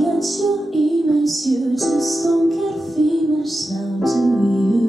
get your emails, you just don't get females now, do you?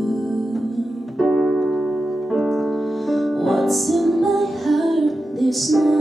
What's in my heart this night?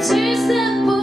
紫色不